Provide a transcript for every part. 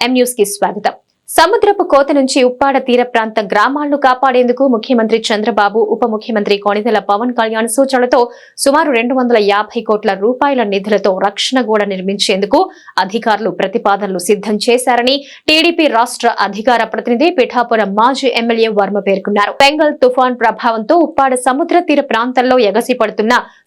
ఎం న్యూస్కి స్వాగతం సముద్రపు కోత నుంచి ఉప్పాడ తీర ప్రాంత గ్రామాలను కాపాడేందుకు ముఖ్యమంత్రి చంద్రబాబు ఉప ముఖ్యమంత్రి కొణిదెల పవన్ కళ్యాణ్ సూచనలతో సుమారు రెండు వందల యాభై కోట్ల రూపాయల నిధులతో రక్షణ గోడ నిర్మించేందుకు అధికారులు ప్రతిపాదనలు సిద్ధం చేశారని టీడీపీ రాష్ట్ర అధికార ప్రతినిధి పిఠాపురం మాజీ ఎమ్మెల్యే వర్మ పేర్కొన్నారు. బెంగల్ తుఫాన్ ప్రభావంతో ఉప్పాడ సముద్ర తీర ప్రాంతంలో ఎగసిపడుతున్న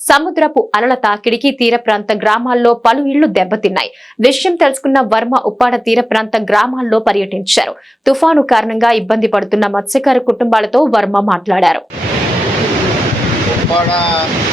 సముద్రపు అలల తాకిడికి తీర ప్రాంత గ్రామాల్లో పలు ఇళ్ళు దెబ్బతిన్నాయి. విషయం తెలుసుకున్న వర్మ ఉప్పాడ తీర ప్రాంత గ్రామాల్లో పర్యటించారు. తుఫాను కారణంగా ఇబ్బంది పడుతున్న మత్స్యకార కుటుంబాలతో వర్మ మాట్లాడారు. ఉప్పాడ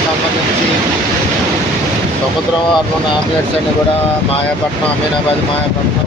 సంబంధించి సముద్రం అర్బన్ ఆంబులెన్స్ అన్ని కూడా మాయాపట్నం అమీనాబాద్ మాయాపట్నం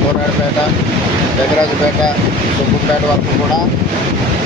సూర్యాడపేట దగ్గరాజుపేట సుబ్బుపేట వరకు కూడా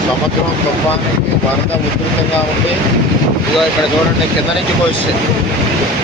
సముద్రం తుఫానికి వరద ఉధృతంగా ఉంది. ఇదిగో ఇక్కడ చూడండి కింద నుంచి కోసి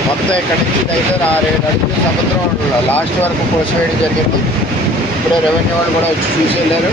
మొత్తం ఇక్కడ నుంచి అయితే ఆరేడు అడుగులు సముద్రం లాస్ట్ వరకు పోసివేయడం జరిగింది. ఇప్పుడే రెవెన్యూ వాళ్ళు కూడా వచ్చి చూసి వెళ్ళారు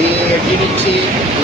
ఈ ఎడ్జి నుంచి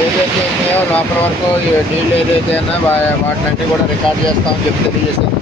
ఏదైతే ఉన్నాయో లోపల వరకు ఈ నీళ్ళు ఏదైతే ఉన్నా వాటిని కూడా రికార్డ్ చేస్తామని చెప్పి తెలియజేశారు.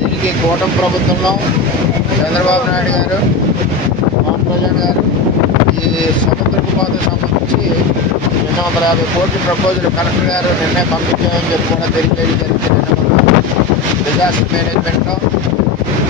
దీనికి కూటమి ప్రభుత్వంలో చంద్రబాబు నాయుడు గారు పవన్ కళ్యాణ్ గారు ఈ సముద్రపు కోత సంబంధించి రెండు వందల యాభై కోట్ల ప్రపోజల్ కలెక్టర్ గారు నిన్నే పంపించామని చెప్పి కూడా తెలియజేయడం జరిగింది. డిజాస్టర్ మేనేజ్మెంట్లో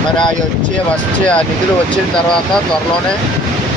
మరి అవి వచ్చే వచ్చే ఆ నిధులు వచ్చిన తర్వాత త్వరలోనే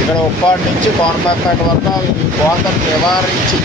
ఇక్కడ ఉప్పాడు నుంచి కోనపాపేట వరకు ఈ కోతను నివారించి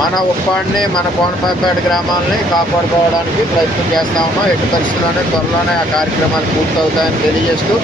మన ఉప్పాడిని మన కోనపాపేట గ్రామాలని కాపాడుకోవడానికి ప్రయత్నం చేస్తా ఉన్నాం. ఎట్టి పరిస్థితుల్లోనే త్వరలోనే ఆ కార్యక్రమాలు పూర్తవుతాయని తెలియజేస్తూ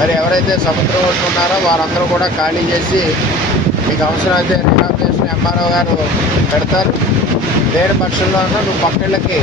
మరి ఎవరైతే సముద్రం ఒడ్డున ఉన్నారో వారందరూ కూడా ఖాళీ చేసి మీకు అవసరమైతే రిహాబిలిటేషన్ ఎంఆర్ఓ గారు పెడతారు. లేని పక్షంలో నువ్వు పక్కళ్ళకి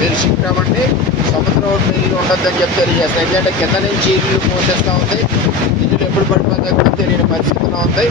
మీరు షిఫ్ట్ అవ్వండి సముద్రం ఒడ్డు ఇల్లు ఉండొద్దని చెప్పి తెలియజేస్తాను ఎందుకంటే కింద నుంచి ఇల్లు పోసేస్తూ ఉంది. ఇల్లు ఎప్పుడు పడిపోతాయో కూడా తెలియని పరిస్థితిలో ఉంది.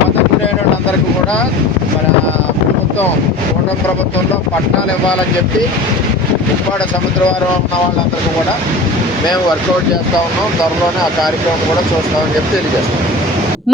కోత వాళ్ళందరికీ కూడా మన ప్రభుత్వం కూటమి ప్రభుత్వంలో పట్టాలు ఇవ్వాలని చెప్పి ఉప్పాడ సముద్రవారం ఉన్న వాళ్ళందరికీ కూడా మేము వర్కౌట్ చేస్తూ ఉన్నాం. త్వరలోనే ఆ కార్యక్రమం కూడా చూస్తామని చెప్పి తెలియజేస్తాం.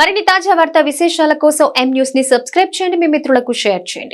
మరిన్ని తాజా వార్తా విశేషాల కోసం ఎం న్యూస్ని సబ్స్క్రైబ్ చేయండి. మీ మిత్రులకు షేర్ చేయండి.